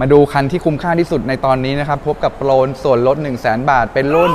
มาดูคันที่คุ้มค่าที่สุดในตอนนี้นะครับ พบกับโปรนส่วนลด 1 0 0 0 0แบาท เป็นรุ่น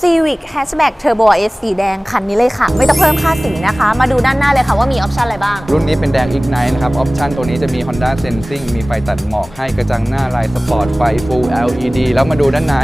Civic Hatchback Turbo S สีแดงคันนี้เลยค่ะ ไม่ต้องเพิ่มค่าสีนะคะ มาดูด้านหน้าเลยค่ะว่ามีออปชันอะไรบ้าง รุ่นนี้เป็นแดง Ignite นะครับ ออปชันตัวนี้จะมี Honda Sensing มีไฟตัดหมอกให้กระจังหน้าลายสปอร์ตไฟ Full LED แล้วมาดูด้านใน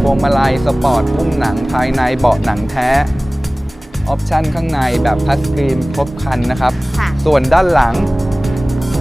พวงมาลัยสปอร์ตพุ่มหนังภายในเบาะหนังแท้ออปชันข้างในแบบทัชสกรีนครบคันนะครับค่ะส่วนด้านหลัง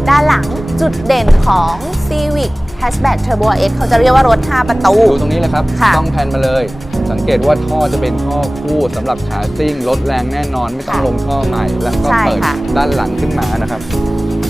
ด้านหลังจุดเด่นของ Civic Hatchback Turbo S เขาจะเรียกว่ารถ 5 ประตู ดูตรงนี้เลยครับ ค่ะต้องแพนมาเลย สังเกตว่าท่อจะเป็นท่อคู่สำหรับขาซิ่งลดแรงแน่นอนไม่ต้องลงท่อใหม่ แล้วก็ใช่เปิดค่ะ ด้านหลังขึ้นมานะครับ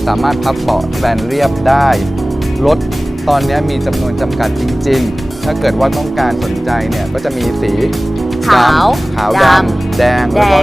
สามารถพับเบาะแบนเรียบได้ รถตอนนี้มีจำนวนจำกัดจริง ๆ ถ้าเกิดว่าต้องการสนใจเนี่ยก็จะมีสีขาวดำขาวดดำแดงแดงแล้วก็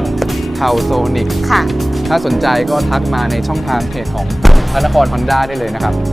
เทาโซนิกค่ะ ถ้าสนใจก็ทักมาในช่องทางเพจของพระนครฮอนด้าได้เลยนะครับ